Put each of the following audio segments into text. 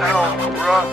sound, bruh.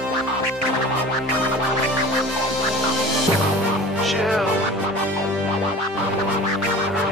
Chill.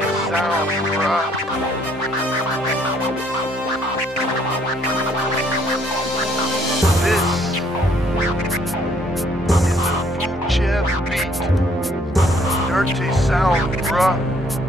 It sound, bruh. This is Jeff beat. Dirty sound, bruh.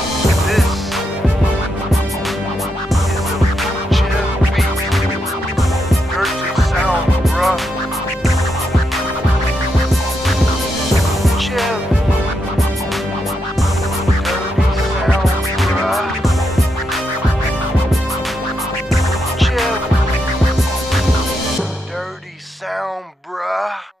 sound, bruh.